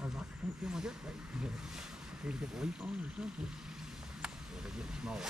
I was like, I can't feel my jerk bait. I need to get a leaf on or something. Well, they're getting smaller.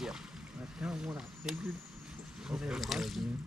Yep. That's kind of what I figured. They were busting.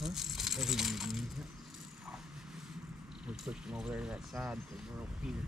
Huh? We pushed them over there to that side because we're over here.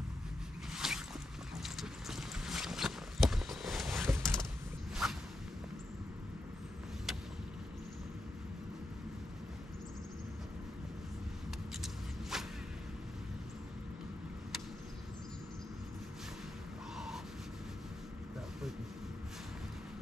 That freaking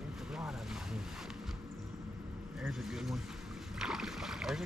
yanked a lot out of my hand. There's a good one.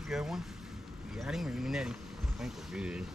There's good one. You got him or you net him? I think we're good.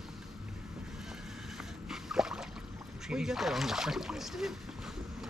Well, you got that on your face, dude.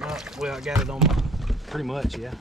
Uh, well, I got it on my, pretty much, yeah.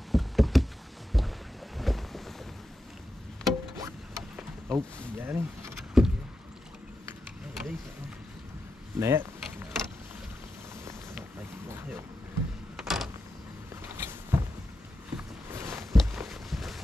Oh, you got him? That's a decent one. Net? I don't think it's gonna help.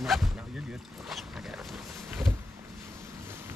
No, no, you're good. I got it.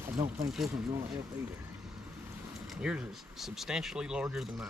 I don't think this one's gonna help either. Yours is substantially larger than mine.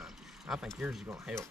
I think yours is gonna help.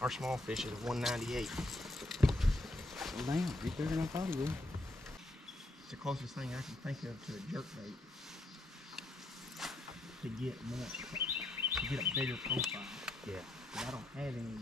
Our small fish is a 198. Well, damn, he's bigger than I thought he was. It's the closest thing I can think of to a jerk bait to get more, to get a bigger profile. Yeah. But I don't have any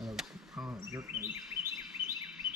of uh, those, of jerk baits.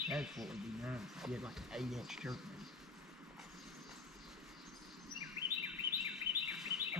That's what would be nice. You like an eight inch jerk bait.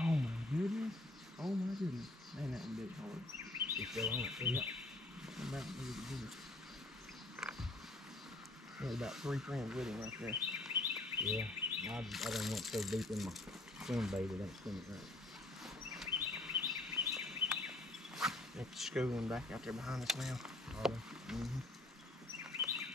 Oh my goodness. Oh my goodness. Man, that one bit hard. He's still on it. Yep. Come back look at this. He had about three friends with him right there. Yeah. I, I done went so deep in my swim bait it ain't swimming right. It's schooling back out there behind us now. Are they? Mm-hmm.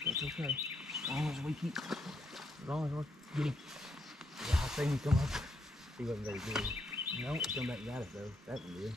That's okay. As long as we keep, as long as we're getting, Yeah, I seen him come up. He wasn't very good. No, He come back and got it though. That one did.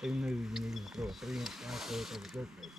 Who knew you needed to throw a three inch fly fish over jerk bait?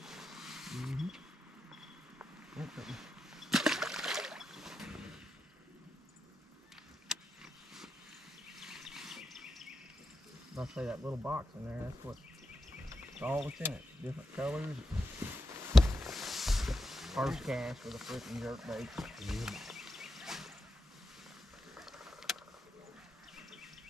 mm-hmm. That's something. I'll say that little box in there, that's what, that's all that's in it. Different colors. First cast with a freaking jerk bait.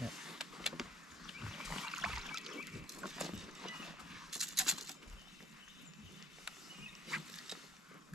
Yep.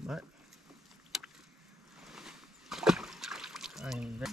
But I am very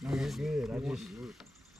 No, you're good. I just,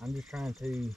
I'm just trying to,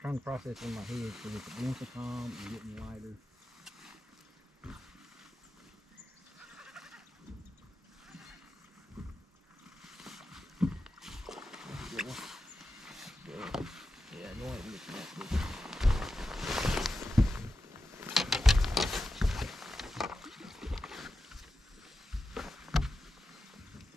trying to process in my head because it's an intercom and getting lighter.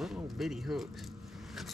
Oh, little bitty hooks.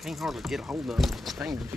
Can't hardly get a hold of them with my fingers.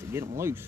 To get them loose.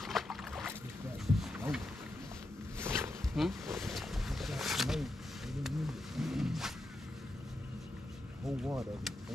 Hmm? Whole water. The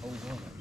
whole water.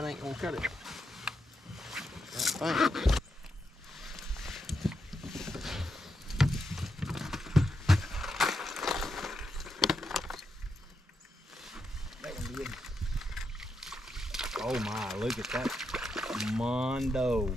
That ain't gonna cut it. That one did. Oh my, look at that Mondo.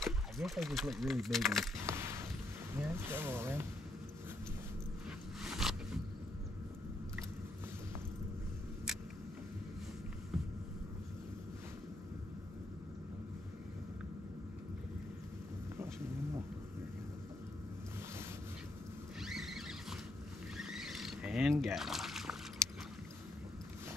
I guess they just look really big and Yeah.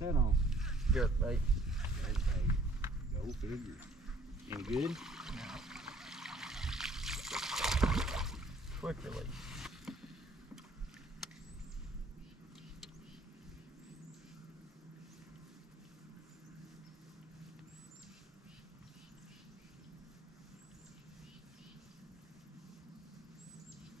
That on? Jerk bait. Go figure. Any good? Quick release.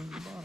Oh,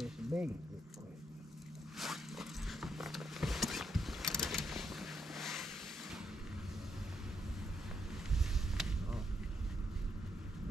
catch some big real quick.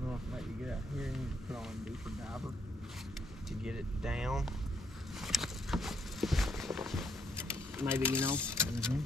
Well, maybe get out here and put on a deeper diver to get it down. Maybe, you know. Mm-hmm.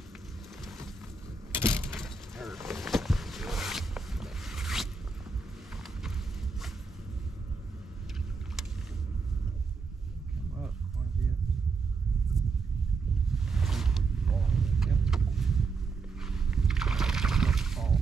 Come up quite a bit. Fall.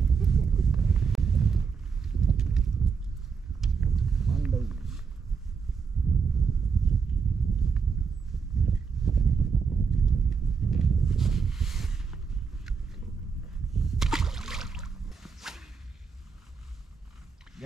Mondo.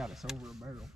Got us over a barrel.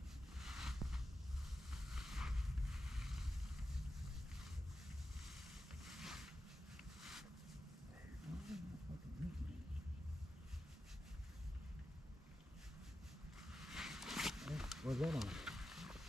What's that on?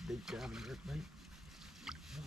Deep diving jerk bait.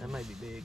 That may be big.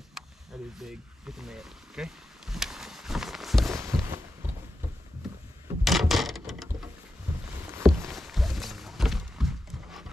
That is big. Get the net. Okay.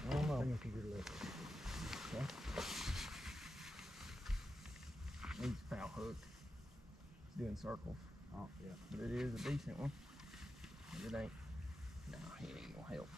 I don't know. Bring it to your left. Needs a foul hook. It's doing circles. Oh, yeah. But it is a decent one. But it ain't. No, he ain't gonna help.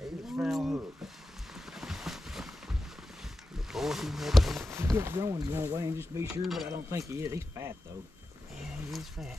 He's a foul hook. Before he had to He kept growing the wrong way and just be sure, but I don't think he is. He's fat though. Yeah, he is fat.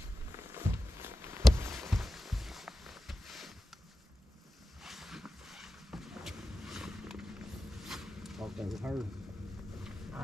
Thought that was her.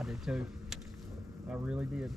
Did too. I really did.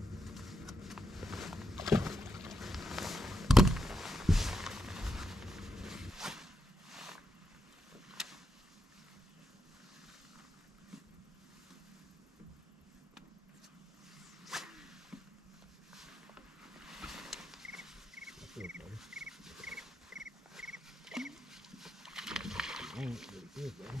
good, buddy.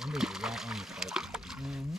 Them these are right on the surface. Mm-hmm.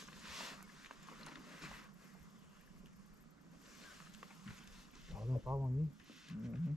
All gonna fall on you. Mm-hmm.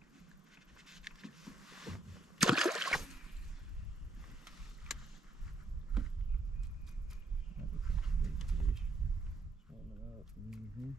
Mm-hmm.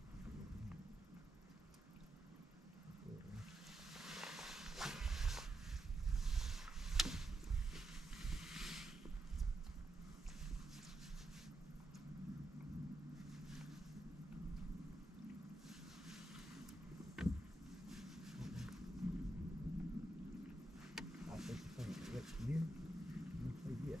I think the thing is from here. I'm gonna say yes.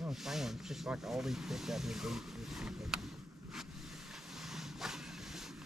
No, it's. It's just like all these fish out here.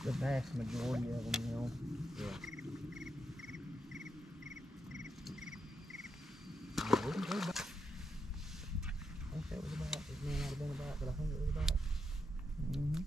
The vast majority of them, you know. Yeah, we can go back. I think that was about, it may not have been about, but I think it was about. Mm-hmm.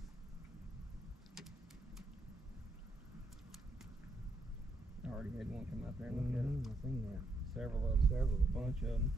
I already had one come out there and look at it. Mhm, I seen that. Several of them. Several. A bunch of them.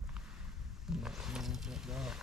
And that's the ones that got.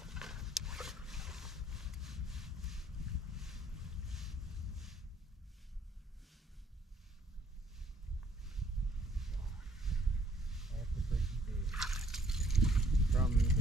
We gotta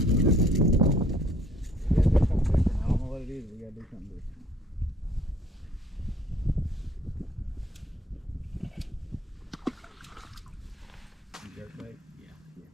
do something different. I don't know what it is, we gotta do something different. Jerkbait? Yeah. Yeah.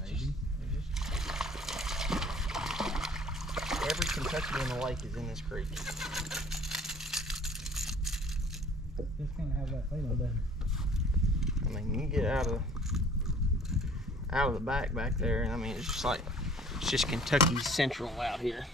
Maybe. Every Kentucky and the lake is in this creek. Just kinda have that feeling, doesn't it? I mean, you get out of out of the back back there, and I mean, it's just like it's just Kentucky Central out here.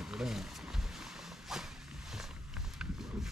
Slow we're doing it, we're doing it.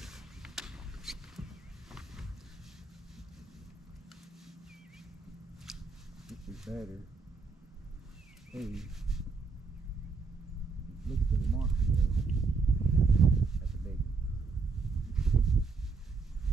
This is better. Hey. Look at the mark there. That's a big one.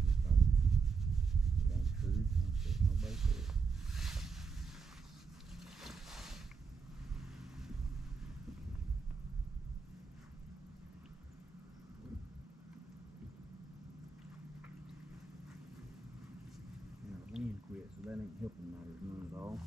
Looks like it ain't true. Don't fit nobody for it. Now the wind quit, so that ain't helping matters none at all.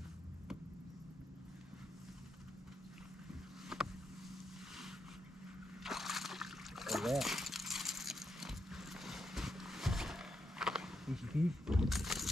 That.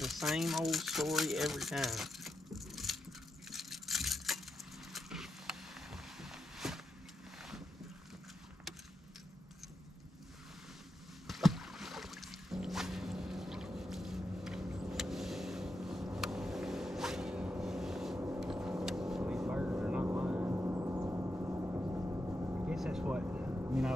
The same old story every time.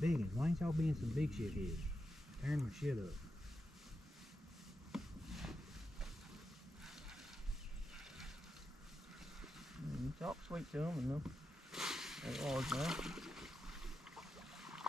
Big ones. Why ain't y'all being some big shit here? Tearing my shit up. You talk sweet to them and they'll, they'll always know.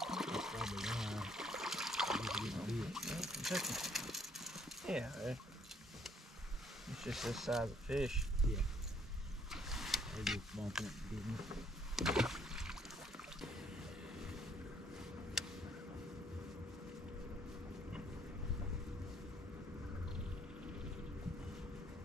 That's probably why I used to get oh, big. Yeah, Yeah, it's just this size of fish. They just bumping it and getting it.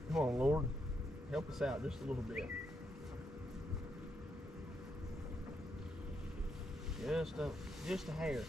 Come on, Lord, help us out just a little bit. Just a, just a hair.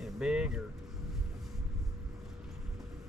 Yeah, big or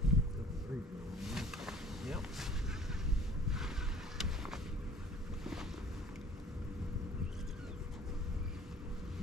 Took a three for one, yep.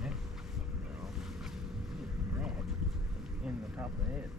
No. Rat in the top of the head.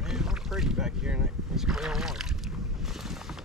Man, we're pretty back here in that this clear water.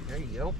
There you go.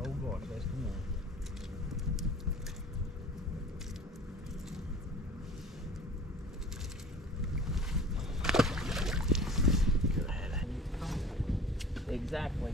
Oh gosh, that's the one. Good. Exactly.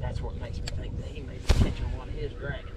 That's what makes me think that he may be catching one of his dragons.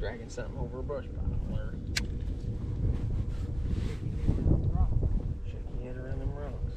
Dragging something over a brush pile or shaky head around them rocks.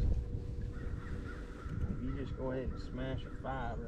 If you just go ahead and smash a five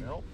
No.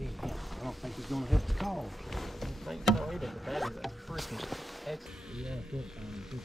I don't think he's gonna help the call. I don't think so either, but that is a freaking excellent. Yeah, I put um,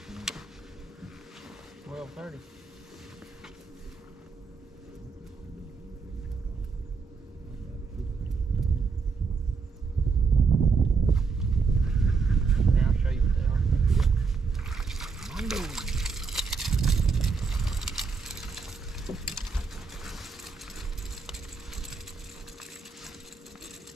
1230.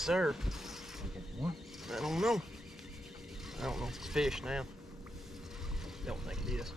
Sir. One. I don't know. I don't know if it's fish now. Don't think it is.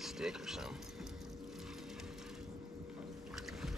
Stick or something.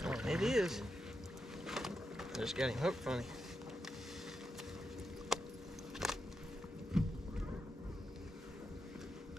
Oh, it is. I just got him hooked funny.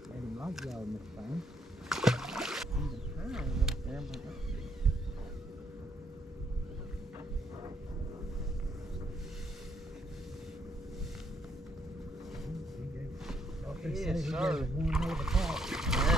Made him like y'all, Mr. Fine. Yes, he sir. gave us one hell of a talk.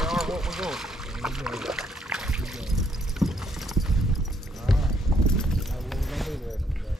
Are what we're going. There you go. There you go. Alright. Now what we gonna do the rest of the day?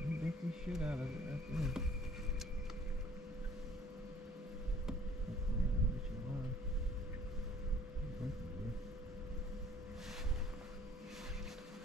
You beat the shit out of it right there.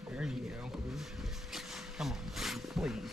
There you go. Come on, baby, please.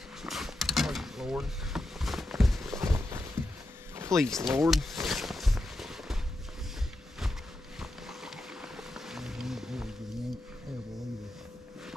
Please, Lord. Please, Lord.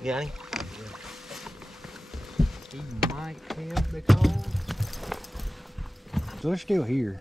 Got him? He might have the call. So they're still here.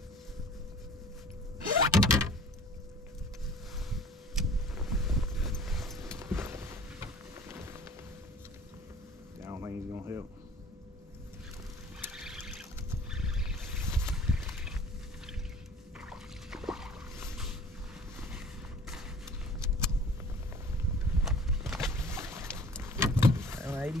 180.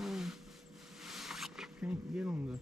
Mm. Can't get them to.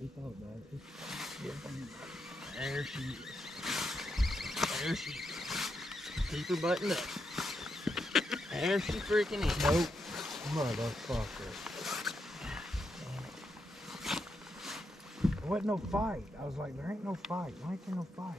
We, thought about it. There she is. There she is. Keep her buttoned up. There she freaking is. Nope. Motherfucker. There wasn't no fight. I was like, there ain't no fight. Why ain't there no fight?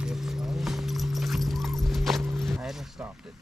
Shit. I hadn't stopped it.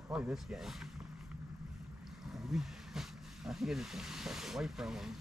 To play this game. Maybe. I can get it to away from them,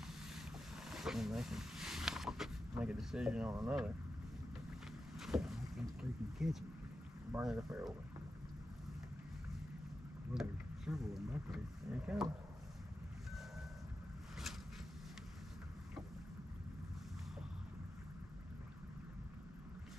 and they can make a decision on another. I can't freaking catch him. Burn it up there over. Well, there's several of them back there. Here he comes.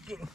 Get him.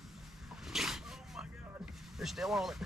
Oh my god. They're still on it.